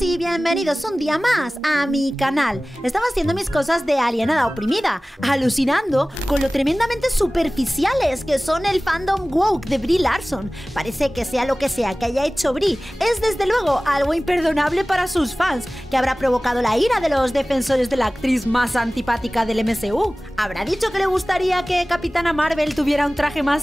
y bienvenidos un día más a mi canal. Estaba haciendo mis cosas de alienada oprimida, alucinando con lo tremendamente superficiales que son el fandom woke de Brie Larson. Parece que sea lo que sea que haya hecho Brie, es desde luego algo imperdonable para sus fans, que habrá provocado la ira de los defensores de la actriz más antipática del MCU. ¿Habrá dicho que le gustaría que Capitana Marvel tuviera un traje más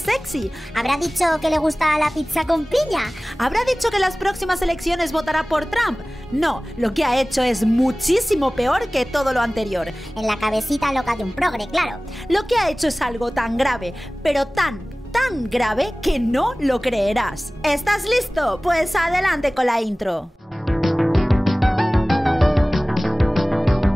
sexy? ¿Habrá dicho que le gusta la pizza con piña? ¿Habrá dicho que las próximas elecciones votará por Trump? No, lo que ha hecho es muchísimo peor que todo lo anterior. En la cabecita loca de un progre, claro. Lo que ha hecho es algo tan grave, pero tan, tan grave que no lo creerás. ¿Estás listo? Pues adelante con la intro.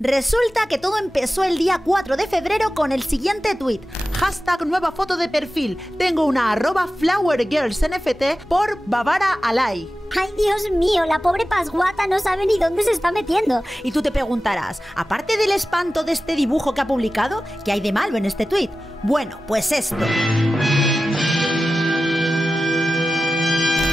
Resulta que todo empezó el día 4 de febrero con el siguiente tweet. Hashtag nueva foto de perfil. Tengo una arroba flowergirlsnft por Bavara Alay. Ay, Dios mío, la pobre pasguata no sabe ni dónde se está metiendo. Y tú te preguntarás, aparte del espanto de este dibujo que ha publicado, ¿qué hay de malo en este tweet? Bueno, pues esto.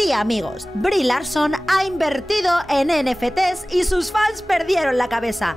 Sí, amigos, Brie Larson ha invertido en NFTs y sus fans perdieron la cabeza.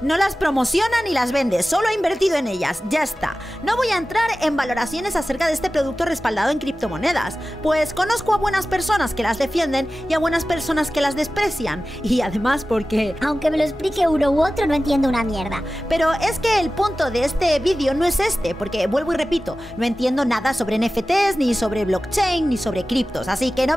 No las promociona ni las vende, solo ha invertido en ellas, ya está. No voy a entrar en valoraciones acerca de este producto respaldado en criptomonedas, pues conozco a buenas personas que las defienden y a buenas personas que las desprecian. Y además porque... Aunque me lo explique uno u otro, no entiendo una mierda. Pero es que el punto de este vídeo no es este, porque vuelvo y repito, no entiendo nada sobre NFTs, ni sobre blockchain, ni sobre así que no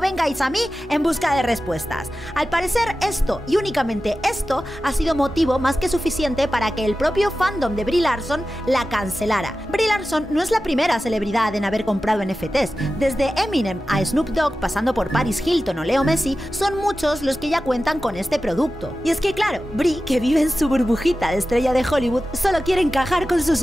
vengáis a mí en busca de respuestas. Al parecer esto, y únicamente esto, ha sido motivo más que suficiente para que el propio fandom de Brie Larson la cancelara. Brie Larson no es la primera celebridad en haber comprado NFTs. Desde Eminem a Snoop Dogg, pasando por Paris Hilton o Leo Messi, son muchos los que ya cuentan con este producto. Y es que claro, Brie, que vive en su burbujita de estrella de Hollywood, solo quiere encajar con sus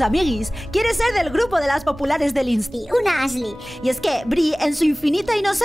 amiguis, quiere ser del grupo de las populares del Insti. Una Ashley. Y es que Brie, en su infinita inocencia,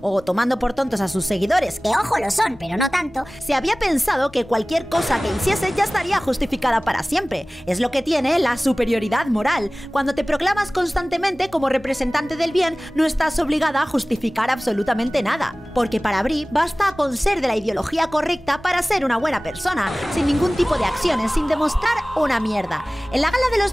o tomando por tontos a sus seguidores, que ojo lo son, pero no tanto, se había pensado que cualquier cosa que hiciese ya estaría justificada para siempre. Es lo que tiene la superioridad moral. Cuando te proclamas constantemente como representante del bien, no estás obligada a justificar absolutamente nada. Porque para Brie basta con ser de la ideología correcta para ser una buena persona, sin ningún tipo de acciones, sin demostrar una mierda. En la gala de los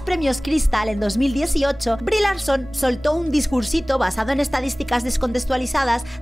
premios Crystal en 2018, Brie Larson soltó un discursito basado en estadísticas descontextualizadas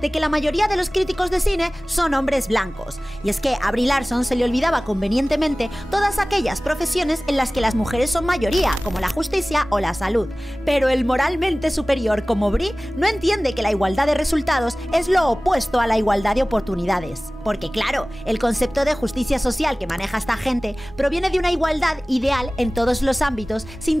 de que la mayoría de los críticos de cine son hombres blancos. Y es que a Brie Larson se le olvidaba convenientemente todas aquellas profesiones en las que las mujeres son mayoría, como la justicia o la salud. Pero el moralmente superior como Brie no entiende que la igualdad de resultados es lo opuesto a la igualdad de oportunidades. Porque claro, el concepto de justicia social que maneja esta gente proviene de una igualdad ideal en todos los ámbitos sin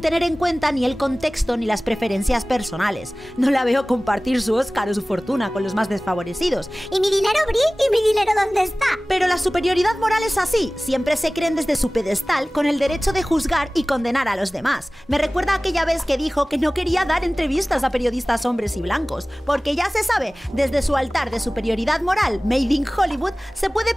tener en cuenta ni el contexto ni las preferencias personales. No la veo compartir su Oscar o su fortuna con los más desfavorecidos. ¿Y mi dinero, Brie? ¿Y mi dinero dónde está? Pero la superioridad moral es así, siempre se creen desde su pedestal con el derecho de juzgar y condenar a los demás. Me recuerda aquella vez que dijo que no quería dar entrevistas a periodistas hombres y blancos, porque ya se sabe, desde su altar de superioridad moral, Made in Hollywood, se puede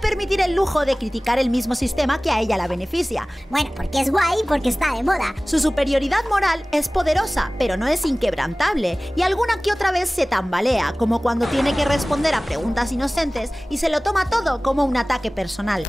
permitir el lujo de criticar el mismo sistema que a ella la beneficia. Bueno, porque es guay, porque está de moda. Su superioridad moral es poderosa, pero no es inquebrantable, y alguna que otra vez se tambalea, como cuando tiene que responder a preguntas inocentes y se lo toma todo como un ataque personal.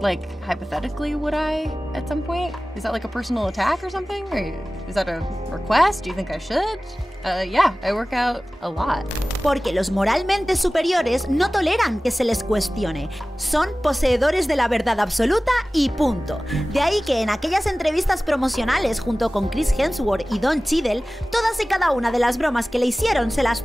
Like, hypothetically, would I at some point? Is that like a personal attack or something? Or is that a request? Do you think I should? Uh, yeah, I work out a lot. Porque los moralmente superiores no toleran que se les cuestione. Son poseedores de la verdad absoluta y punto. De ahí que en aquellas entrevistas promocionales junto con Chris Hemsworth y Don Cheadle, todas y cada una de las bromas que le hicieron se las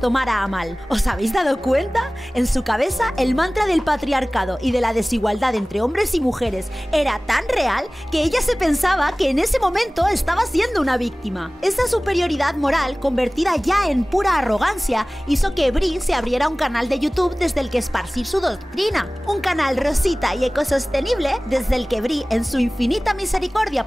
tomara a mal. ¿Os habéis dado cuenta? En su cabeza, el mantra del patriarcado y de la desigualdad entre hombres y mujeres era tan real que ella se pensaba que en ese momento estaba siendo una víctima. Esa superioridad moral convertida ya en pura arrogancia hizo que Brie se abriera un canal de YouTube desde el que esparcir su doctrina. Un canal rosita y ecosostenible desde el que Brie, en su infinita misericordia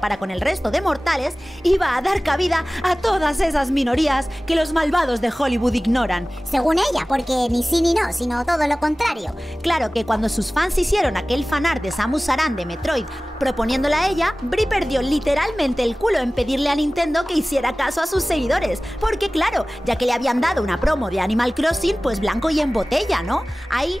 para con el resto de mortales, iba a dar cabida a todas esas minorías que los malvados de Hollywood ignoran. Según ella, porque ni sí ni no, sino todo lo contrario. Claro que cuando sus fans hicieron aquel fanar de Samus Aran de Metroid proponiéndola a ella, Brie perdió literalmente el culo en pedirle a Nintendo que hiciera caso a sus seguidores, porque claro, claro, ya que le habían dado una promo de Animal Crossing, pues blanco y en botella, ¿no? Ahí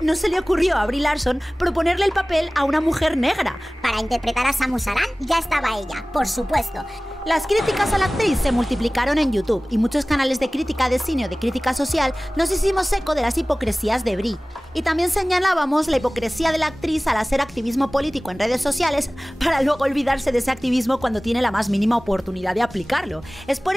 no se le ocurrió a Brie Larson proponerle el papel a una mujer negra. Para interpretar a Samus Aran ya estaba ella, por supuesto. Las críticas a la actriz se multiplicaron en YouTube y muchos canales de crítica de cine o de crítica social nos hicimos eco de las hipocresías de Brie. Y también señalábamos la hipocresía de la actriz al hacer activismo político en redes sociales para luego olvidarse de ese activismo cuando tiene la más mínima oportunidad de aplicarlo. Es por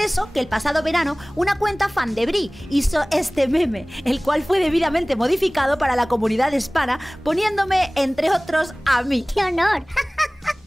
eso que el pasado verano una cuenta fan de Brie hizo este meme, el cual fue debidamente modificado para la comunidad hispana poniéndome entre otros a mí. ¡Qué honor!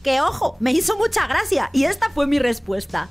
Que ojo, me hizo mucha gracia y esta fue mi respuesta.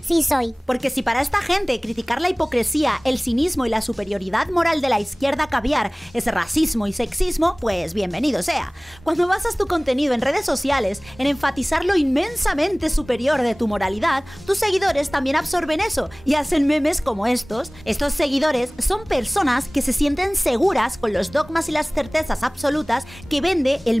Sí soy. Porque si para esta gente criticar la hipocresía, el cinismo y la superioridad moral de la izquierda caviar es racismo y sexismo, pues bienvenido sea. Cuando basas tu contenido en redes sociales en enfatizar lo inmensamente superior de tu moralidad, tus seguidores también absorben eso y hacen memes como estos. Estos seguidores son personas que se sienten seguras con los dogmas y las certezas absolutas que vende el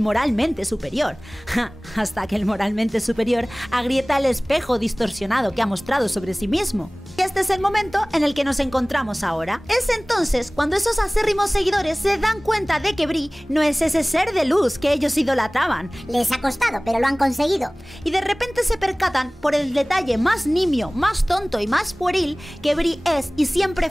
moralmente superior. Hasta que el moralmente superior agrieta el espejo distorsionado que ha mostrado sobre sí mismo. Y este es el momento en el que nos encontramos ahora. Es entonces cuando esos acérrimos seguidores se dan cuenta de que Brie no es ese ser de luz que ellos idolatraban. Les ha costado, pero lo han conseguido. Y de repente se percatan por el detalle más nimio, más tonto y más pueril que Brie es y siempre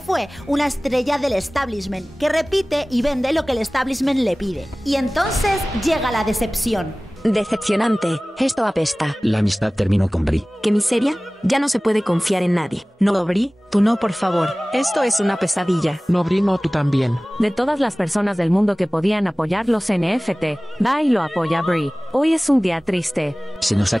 fue una estrella del establishment que repite y vende lo que el establishment le pide. Y entonces llega la decepción. Decepcionante. Esto apesta. La amistad terminó con Brie. ¿Qué miseria? Ya no se puede confiar en nadie. No, Bri, tú no, por favor. Esto es una pesadilla. No, Bri, no, tú también. De todas las personas del mundo que podían apoyar los NFT, va y lo apoya Brie. Hoy es un día triste. Se nos ha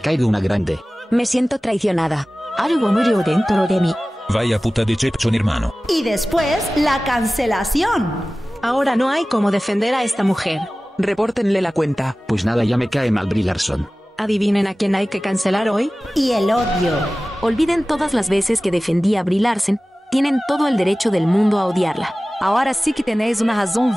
caído una grande. Me siento traicionada. Algo murió dentro de mí. Vaya puta decepción, hermano. Y después, la cancelación. Ahora no hay cómo defender a esta mujer. Repórtenle la cuenta. Pues nada, ya me cae mal Brie Larson. Adivinen a quién hay que cancelar hoy. Y el odio. Olviden todas las veces que defendí a Brie Larson. Tienen todo el derecho del mundo a odiarla. Ahora sí que tenéis una razón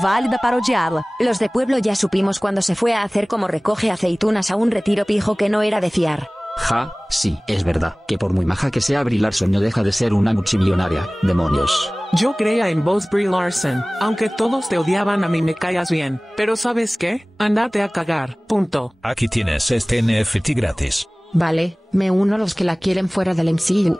válida para odiarla. Los de pueblo ya supimos cuando se fue a hacer como recoge aceitunas a un retiro pijo que no era de fiar. Ja, sí, es verdad, que por muy maja que sea Brie Larson no deja de ser una multimillonaria. Demonios. Yo creía en vos, Brie Larson. Aunque todos te odiaban, a mí me callas bien. Pero ¿sabes qué? Andate a cagar. Punto. Aquí tienes este NFT gratis. Vale, me uno a los que la quieren fuera del MCU.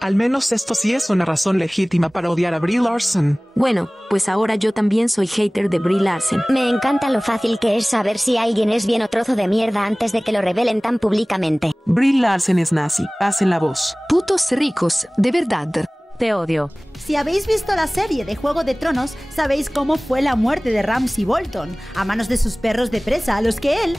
Al menos esto sí es una razón legítima para odiar a Brie Larson. Bueno, pues ahora yo también soy hater de Brie Larson. Me encanta lo fácil que es saber si alguien es bien o trozo de mierda antes de que lo revelen tan públicamente. Brie Larson es nazi. Hacen la voz. Putos ricos, de verdad. Te odio. Si habéis visto la serie de Juego de Tronos, sabéis cómo fue la muerte de Ramsay Bolton, a manos de sus perros de presa, a los que él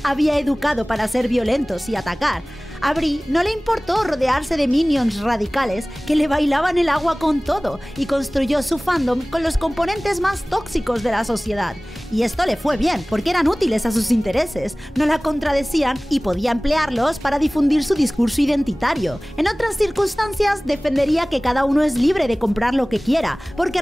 había educado para ser violentos y atacar. A Brie no le importó rodearse de minions radicales que le bailaban el agua con todo y construyó su fandom con los componentes más tóxicos de la sociedad. Y esto le fue bien, porque eran útiles a sus intereses, no la contradecían y podía emplearlos para difundir su discurso identitario. En otras circunstancias defendería que cada uno es libre de comprar lo que quiera, porque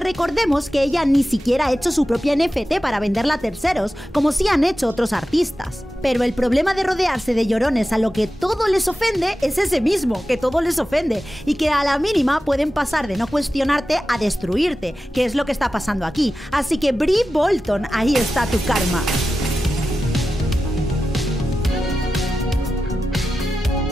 recordemos que ella ni siquiera ha hecho su propia NFT para venderla a terceros, como sí han hecho otros artistas. Pero el problema de rodearse de llorones a lo que todo les ofende es ese mismo, que todo les ofende, y que a la mínima pueden pasar de no cuestionarte a destruirte, que es lo que está pasando aquí. Así que Brie Bolton, ahí está tu karma.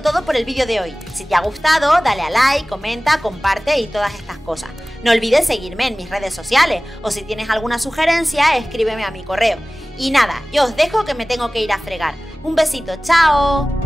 Todo por el vídeo de hoy. Si te ha gustado, dale a like, comenta, comparte y todas estas cosas. No olvides seguirme en mis redes sociales o si tienes alguna sugerencia, escríbeme a mi correo. Y nada, yo os dejo que me tengo que ir a fregar. Un besito, chao.